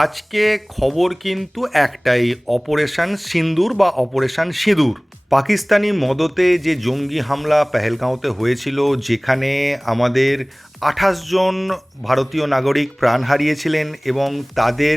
আজকে খবর কিন্তু একটাই, অপারেশন সিন্দুর বা অপারেশন সিঁদুর। পাকিস্তানি মদতে যে জঙ্গি হামলা পেহেলগাঁওতে হয়েছিল, যেখানে আমাদের আঠাশ জন ভারতীয় নাগরিক প্রাণ হারিয়েছিলেন এবং তাদের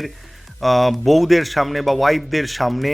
বউদের সামনে বা ওয়াইফদের সামনে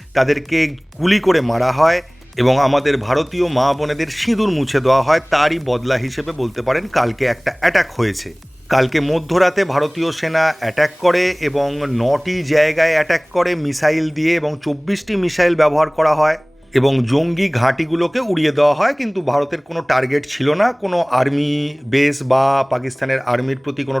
তাদেরকে গুলি করে মারা হয় এবং আমাদের ভারতীয় মা বোনেদের সিঁদুর মুছে দেওয়া হয়। তারই বদলা হিসেবে বলতে পারেন কালকে একটা অ্যাটাক হয়েছে। কালকে মধ্যরাতে ভারতীয় সেনা অ্যাটাক করে এবং নটি জায়গায় অ্যাটাক করে মিসাইল দিয়ে এবং চব্বিশটি মিসাইল ব্যবহার করা হয় এবং জঙ্গি ঘাঁটিগুলোকে উড়িয়ে দেওয়া হয়, কিন্তু ভারতের কোনো টার্গেট ছিল না। কোনো আর্মি বেস বা পাকিস্তানের আর্মির প্রতি কোনো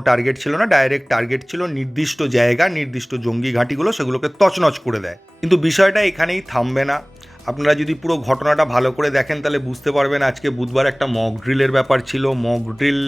টার্গেট ছিল না। ডাইরেক্ট টার্গেট ছিল নির্দিষ্ট জায়গা, নির্দিষ্ট জঙ্গি ঘাঁটিগুলো সেগুলোকে তছনছ করে দেয়। কিন্তু বিষয়টা এখানেই থামবে না। আপনারা যদি পুরো ঘটনাটা ভালো করে দেখেন, তাহলে বুঝতে পারবেন আজকে বুধবার একটা মক ড্রিলের ব্যাপার ছিল। মক ড্রিল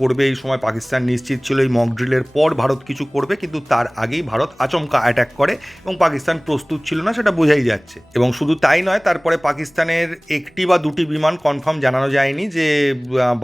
করবে এই সময় পাকিস্তান নিশ্চিত ছিল এই মক ড্রিলের পর ভারত কিছু করবে, কিন্তু তার আগেই ভারত আচমকা অ্যাটাক করে এবং পাকিস্তান প্রস্তুত ছিল না, সেটা বোঝাই যাচ্ছে। এবং শুধু তাই নয়, তারপরে পাকিস্তানের একটি বা দুটি বিমান কনফার্ম জানানো যায়নি যে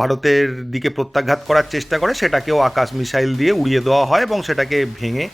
ভারতের দিকে প্রত্যাঘাত করার চেষ্টা করে, সেটাকেও আকাশ মিসাইল দিয়ে উড়িয়ে দেওয়া হয় এবং সেটাকে ভেঙে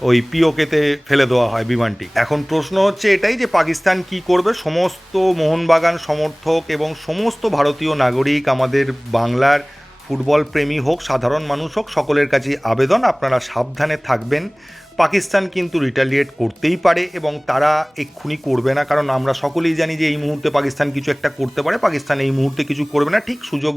ওই পিওকেতে ফেলে দেওয়া হয় বিমানটি। এখন প্রশ্ন হচ্ছে এটাই যে পাকিস্তান কি করবে? সমস্ত মোহনবাগান সমর্থক এবং সমস্ত ভারতীয় নাগরিক, আমাদের বাংলার ফুটবল প্রেমী হোক, সাধারণ মানুষ হোক, সকলের কাছে আবেদন, আপনারা সাবধানে থাকবেন। পাকিস্তান কিন্তু রিটালিয়েট করতেই পারে এবং তারা এক্ষুনি করবে না, কারণ আমরা সকলেই জানি যে এই মুহূর্তে পাকিস্তান কিছু একটা করতে পারে, পাকিস্তান এই মুহূর্তে কিছু করবে না। ঠিক সুযোগ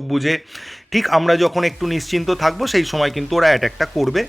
বুঝে, ঠিক আমরা যখন একটু নিশ্চিন্ত থাকব, সেই সময় কিন্তু ওরা অ্যাটাকটা করবে।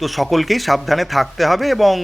তো সকলকেই সাবধানে থাকতে হবে এবং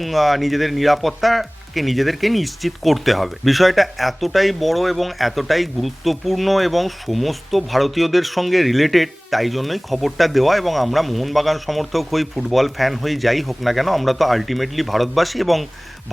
নিজেদের নিরাপত্তাকে নিজেদেরকে নিশ্চিত করতে হবে। বিষয়টা এতটাই বড় এবং এতটাই গুরুত্বপূর্ণ এবং সমস্ত ভারতীয়দের সঙ্গে রিলেটেড তাই জন্যই খবরটা দেওয়া এবং আমরা মোহনবাগান সমর্থক হই, ফুটবল ফ্যান হই, যাই হোক না কেন, আমরা তো আলটিমেটলি ভারতবাসী এবং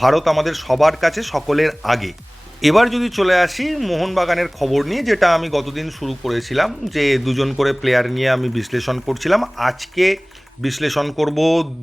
ভারত আমাদের সবার কাছে সকলের আগে। এবার যদি চলে আসি মোহনবাগানের খবর নিয়ে, যেটা আমি গতদিন শুরু করেছিলাম, যে দুজন করে প্লেয়ার নিয়ে আমি বিশ্লেষণ করছিলাম। আজকে বিশ্লেষণ করব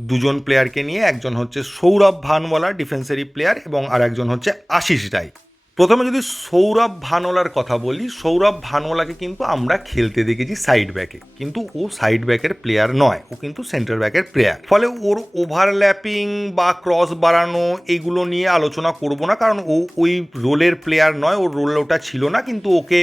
দুজন প্লেয়ারকে নিয়ে। একজন হচ্ছে সৌরভ ভানওয়ালা ডিফেন্সারি প্লেয়ার এবং আর একজন হচ্ছে আশিস রায়। প্রথমে যদি সৌরভ ভানওয়ালার কথা বলি, সৌরভ ভানওয়ালাকে কিন্তু আমরা খেলতে দেখেছি সাইড ব্যাকে কিন্তু ও সাইড ব্যাকের প্লেয়ার নয়, ও কিন্তু সেন্টার ব্যাকের প্লেয়ার ফলে ওর ওভারল্যাপিং বা ক্রস বাড়ানো এগুলো নিয়ে আলোচনা করব না, কারণ ও ওই রোলের প্লেয়ার নয়, ওর রোল ওটা ছিল না। কিন্তু ওকে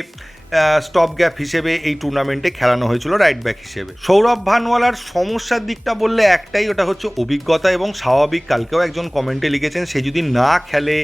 স্টপ গ্যাপ হিসেবে এই টুর্নামেন্টে খেলানো হয়েছিল রাইট ব্যাক হিসেবে। সৌরভ ভানওয়ালার সমস্যার দিকটা বললে একটাই, ওটা হচ্ছে অভিজ্ঞতা এবং স্বাভাবিক, কালকেও একজন কমেন্টে লিখেছেন, সে যদি না খেলে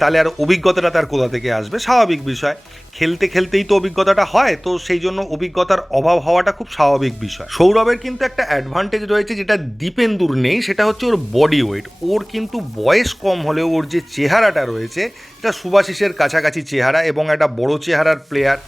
তাহলে আর অভিজ্ঞতাটা তার কোথা থেকে আসবে? স্বাভাবিক বিষয়। খেলতে খেলতেই তো অভিজ্ঞতাটা হয়, তো সেই জন্য অভিজ্ঞতার অভাব হওয়াটা খুব স্বাভাবিক বিষয়। সৌরভের কিন্তু একটা অ্যাডভান্টেজ রয়েছে, যেটা দীপেন্দুর নেই, সেটা হচ্ছে ওর বডি ওয়েট ওর কিন্তু বয়স কম হলেও ওর যে চেহারাটা রয়েছে এটা সুভাশিসের কাছাকাছি চেহারা এবং একটা বড় চেহারার প্লেয়ার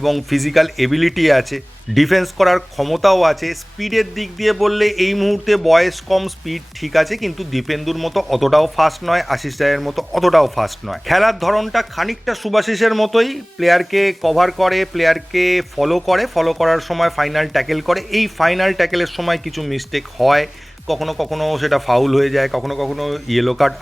এবং ফিজিক্যাল এবিলিটি আছে। ডিফেন্স করার ক্ষমতাও আছে। স্পিডের দিক দিয়ে বললে এই মুহূর্তে বয়স কম স্পিড ঠিক আছে, কিন্তু দীপেন্দুর মতো অতটাও ফাস্ট নয়, আশিস রায়ের মতো অতটাও ফাস্ট নয়। খেলার ধরনটা খানিকটা সুভাশিসের মতোই। প্লেয়ারকে কভার করে প্লেয়ারকে ফলো করে ফলো করার সময় ফাইনাল ট্যাকেল করে। এই ফাইনাল ট্যাকেলের সময় কিছু মিস্টেক হয়। কখনো কখনো সেটা ফাউল হয়ে যায়, কখনো কখনো ইয়েলো কার্ড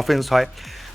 অফেন্স হয়।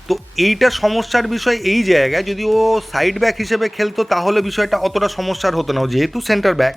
তো এইটা সমস্যার বিষয় এই জায়গায়, যদি ও সাইড ব্যাক হিসেবে খেলতো তাহলে বিষয়টা অতটা সমস্যার হতো না। যেহেতু সেন্টার ব্যাক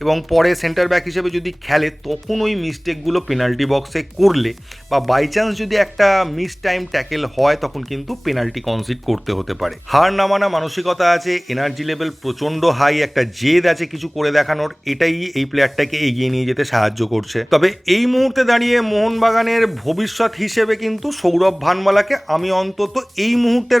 এবং পরে সেন্টার ব্যাক হিসেবে যদি খেলে, তখন ওই মিস্টেকগুলো পেনাল্টি বক্সে করলে বা বাই চান্স যদি একটা মিস টাইম ট্যাকেল হয়, তখন কিন্তু পেনাল্টি কনসিড করতে হতে পারে। হার নামানা মানসিকতা আছে এনার্জি লেভেল প্রচণ্ড হাই একটা জেদ আছে কিছু করে দেখানোর, এটাই এই প্লেয়ারটাকে এগিয়ে নিয়ে যেতে সাহায্য করছে। তবে এই মুহূর্তে দাঁড়িয়ে মোহনবাগানের ভবিষ্যৎ হিসেবে কিন্তু সৌরভ ভানমালাকে আমি অন্তত এই মুহূর্তের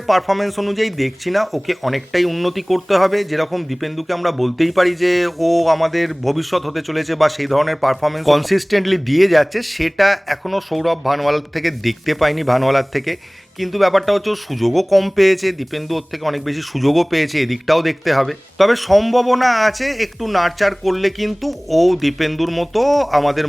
পারফরমেন্স অনুযায়ী দেখছি না। ওকে অনেকটাই উন্নতি করতে হবে। যেরকম দীপেন্দুকে আমরা বলতেই পারি যে, ও আমাদের ভবিষ্যৎ হতে চলেছে বা সেই ধরনের পারফরমেন্স কনসিস্টেন্টলি দিয়ে যাচ্ছে, সেটা এখনও সৌরভ ভানওয়ালার থেকে দেখতে পাইনি ভানওয়ালার থেকে। কিন্তু ব্যাপারটা হচ্ছে সুযোগও কম পেয়েছে, দীপেন্দু ওর থেকে অনেক বেশি সুযোগও পেয়েছে, এদিকটাও দেখতে হবে। তবে সম্ভাবনা আছে একটু নার্চার করলে কিন্তু ও দীপেন্দুর মতো আমাদের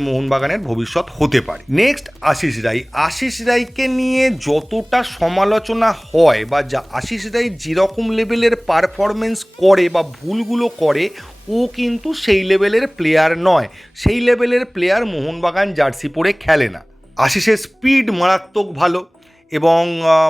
মোহনবাগানের ভবিষ্যৎ হতে পারে। নেক্সট আশিস রাই। আশিস রাইকে নিয়ে যতটা সমালোচনা হয় বা যা আশিস রাই যেরকম লেভেলের পারফরমেন্স করে বা ভুলগুলো করে ও কিন্তু সেই লেভেলের প্লেয়ার নয়। সেই লেভেলের প্লেয়ার মোহনবাগান জার্সি পরে খেলে না। আশিসের স্পিড মারাত্মক ভালো এবং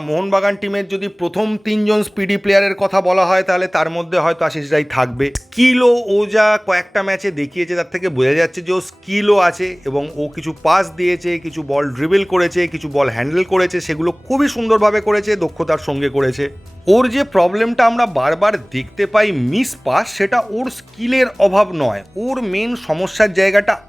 মোহনবাগান টিমের যদি প্রথম তিনজন স্পিডি প্লেয়ারের কথা বলা হয়, তাহলে তার মধ্যে হয়তো আশিস রাই থাকবে। স্কিলও ও যা কয়েকটা ম্যাচে দেখিয়েছে, তার থেকে বোঝা যাচ্ছে যে ও স্কিলও আছে এবং ও কিছু পাস দিয়েছে, কিছু বল ড্রিবেল করেছে, কিছু বল হ্যান্ডেল করেছে, সেগুলো খুবই সুন্দরভাবে করেছে, দক্ষতার সঙ্গে করেছে। ওর যে প্রবলেমটা আমরা বারবার দেখতে পাই মিস পাস সেটা ওর স্কিলের অভাব নয়। ওর মেন সমস্যার জায়গাটা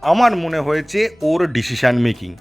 আমার মনে হয়েছে ওর ডিসিশান মেকিং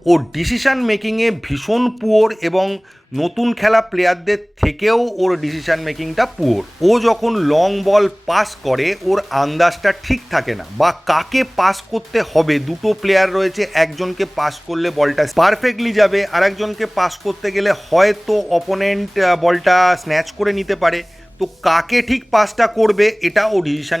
ও ডিসিশান মেকিংয়ে ভীষণ পুয়োর এবং নতুন খেলা প্লেয়ারদের থেকেও ওর ডিসিশান মেকিংটা পুয়োর ও যখন লং বল পাস করে, ওর আন্দাজটা ঠিক থাকে না। বা কাকে পাস করতে হবে? দুটো প্লেয়ার রয়েছে, একজনকে পাস করলে বলটা পারফেক্টলি যাবে আর একজনকে পাস করতে গেলে হয়তো অপোনেন্ট বলটা স্ন্যাচ করে নিতে পারে। তো কাকে ঠিক পাসটা করবে, এটা ও ডিসিশান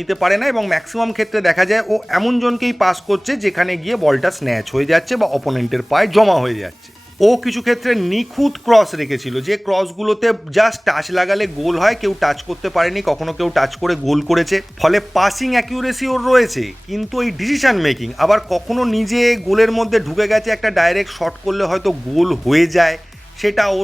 নিতে পারে না এবং ম্যাক্সিমাম ক্ষেত্রে দেখা যায় ও এমন জনকেই পাস করছে, যেখানে গিয়ে বলটা স্ন্যাচ হয়ে যাচ্ছে বা অপোনেন্টের পায়ে জমা হয়ে যাচ্ছে। ও কিছু ক্ষেত্রে নিখুঁত ক্রস রেখেছিল। যে ক্রসগুলোতে জাস্ট টাচ লাগালে গোল হয়, কেউ টাচ করতে পারেনি, কখনো কেউ টাচ করে গোল করেছে। ফলে পাসিং অ্যাকিউরেসি ওর রয়েছে, কিন্তু এই ডিসিশন মেকিং আবার কখনো নিজে গোলের মধ্যে ঢুকে গেছে, একটা ডাইরেক্ট শট করলে হয়তো গোল হয়ে যায়। সেটা ও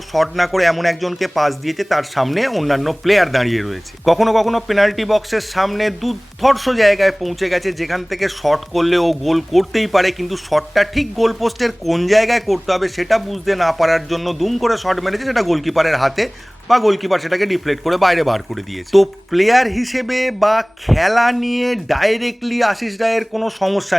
শট না করে এমন একজনকে পাস দিয়েছে, তার সামনে অন্যান্য প্লেয়ার দাঁড়িয়ে রয়েছে। কখনো কখনো পেনাল্টি বক্সের সামনে দুর্ধর্ষ জায়গায় পৌঁছে গেছে, যেখান থেকে শট করলে ও গোল করতেই পারে, কিন্তু শটটা ঠিক গোল পোস্টের কোন জায়গায় করতে হবে সেটা বুঝতে না পারার জন্য দুম করে শট মেরেছে, সেটা গোলকিপারের হাতে বা গোলকিপার সেটাকে ডিফ্লেক্ট করে বাইরে বার করে দিয়েছে। তো প্লেয়ার হিসেবে বা খেলা নিয়ে ডাইরেক্টলি আশিস রায়ের কোনো সমস্যা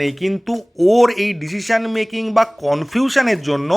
নেই, কিন্তু ওর এই ডিসিশন মেকিং বা কনফিউশনের জন্য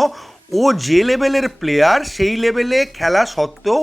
ও যে লেভেলের প্লেয়ার সেই লেভেলে খেলা সত্ত্বেও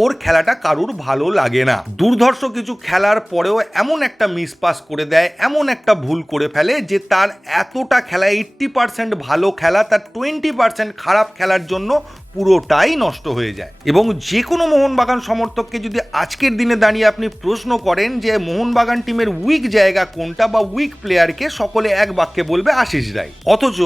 ওর খেলাটা কারুর ভালো লাগে না। দুর্ধর্ষ কিছু খেলার পরেও এমন একটা মিস পাস করে দেয়, এমন একটা ভুল করে ফেলে যে তার এতটা খেলা, এইট্টি পার্সেন্ট ভালো খেলা, তার টোয়েন্টি পার্সেন্ট খারাপ খেলার জন্য পুরোটাই নষ্ট হয়ে যায়। এবং যে কোনো মোহনবাগান সমর্থককে যদি আজকের দিনে দাঁড়িয়ে আপনি প্রশ্ন করেন যে মোহনবাগান টিমের উইক জায়গা কোনটা বা উইক প্লেয়ারকে সকলে এক বাক্যে বলবে আশিস রায়। অথচ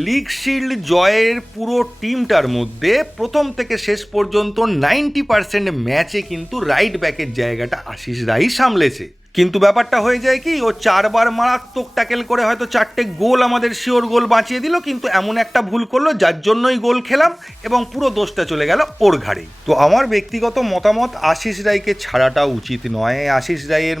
লিগ শিল্ড জয়ের পুরো টিমটার মধ্যে প্রথম থেকে শেষ পর্যন্ত নাইনটি পার্সেন্ট ম্যাচে কিন্তু রাইট ব্যাকের জায়গাটা আশিস রাই সামলেছে। কিন্তু ব্যাপারটা হয়ে যায় কি, ও চারবার মারাত্মক ট্যাকেল করে হয়তো চারটে গোল আমাদের শিওর গোল বাঁচিয়ে দিল, কিন্তু এমন একটা ভুল করল, যার জন্যই গোল খেলাম এবং পুরো দোষটা চলে গেল ওর ঘাড়েই। তো আমার ব্যক্তিগত মতামত, আশিস রায়কে ছাড়াটা উচিত নয়। আশিস রায়ের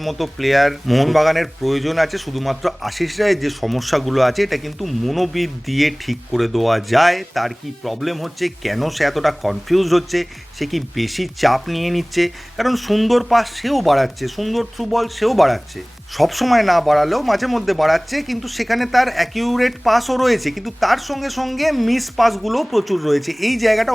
মতো প্লেয়ার মোহনবাগানের প্রয়োজন আছে, শুধুমাত্র আশিস রায়ের যে সমস্যাগুলো আছে, এটা কিন্তু মনোবিদ দিয়ে ঠিক করে দেওয়া যায়। তার কি প্রবলেম হচ্ছে? কেন সে এতটা কনফিউজ হচ্ছে? সে কি বেশি চাপ নিয়ে নিচ্ছে? কারণ সুন্দর পাস সেও বাড়াচ্ছে, সুন্দর থ্রু বল সেও বাড়াচ্ছে। সবসময় না বাড়ালেও মাঝে মধ্যে বাড়াচ্ছে, কিন্তু সেখানে তার অ্যাকিউরেট পাসও রয়েছে, কিন্তু তার সঙ্গে সঙ্গে মিস পাসগুলোও প্রচুর রয়েছে। এই জায়গাটা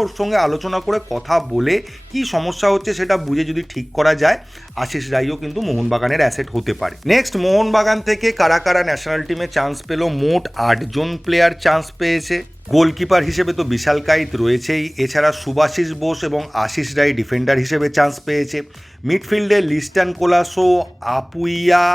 ওর সঙ্গে আলোচনা করে কথা বলে কি সমস্যা হচ্ছে সেটা বুঝে যদি ঠিক করা যায়, আশিস রাইও কিন্তু মোহনবাগানের অ্যাসেট হতে পারে। নেক্সট মোহনবাগান থেকে কারা কারা ন্যাশনাল টিমে চান্স পেল? মোট আটজন প্লেয়ার চান্স পেয়েছে। গোলকিপার হিসেবে তো বিশাল কাইত রয়েছেই। এছাড়া সুভাশিস বোস এবং আশিস রায় ডিফেন্ডার হিসেবে চান্স পেয়েছে। মিডফিল্ডে লিস্টান কোলাসো, আপুইয়া,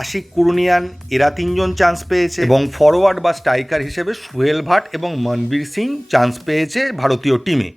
আশিক কুরুনিয়ান, এরা তিনজন চান্স পেয়েছে। এবং ফরওয়ার্ড বা স্ট্রাইকার হিসেবে সুহেল ভাট এবং মনবীর সিং চান্স পেয়েছে ভারতীয় টিমে।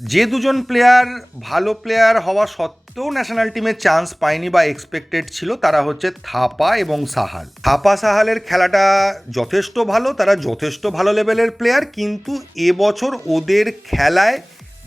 যে দুজন প্লেয়ার ভালো প্লেয়ার হওয়া সত্ত্বেও ন্যাশনাল টিমে চান্স পায়নি বা এক্সপেক্টেড ছিল, তারা হচ্ছে থাপা এবং সাহাল। থাপা সাহালের খেলাটা যথেষ্ট ভালো, তারা যথেষ্ট ভালো লেভেলের প্লেয়ার কিন্তু এবছর ওদের খেলায়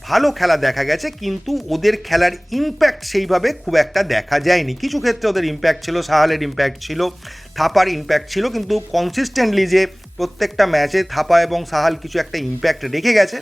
ভালো খেলা দেখা গেছে, কিন্তু ওদের খেলার ইম্প্যাক্ট সেইভাবে খুব একটা দেখা যায়নি। কিছু ক্ষেত্রে ওদের ইম্প্যাক্ট ছিল, সাহালের ইম্প্যাক্ট ছিল, থাপার ইম্প্যাক্ট ছিল, কিন্তু কনসিস্টেন্টলি যে প্রত্যেকটা ম্যাচে থাপা এবং সাহাল কিছু একটা ইম্প্যাক্ট রেখে গেছে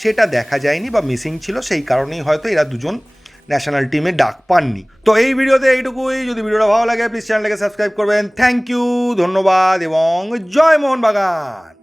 সেটা দেখা যায়নি বা মিসিং ছিল, সেই কারণেই হয়তো এরা দুজন ন্যাশনাল টিমে ডাক পাননি। তো এই ভিডিওতে এইটুকুই। যদি ভিডিওটা ভালো লাগে প্লিজ চ্যানেলটাকে সাবস্ক্রাইব করবেন। থ্যাংক ইউ ধন্যবাদ এবং জয় মোহন বাগান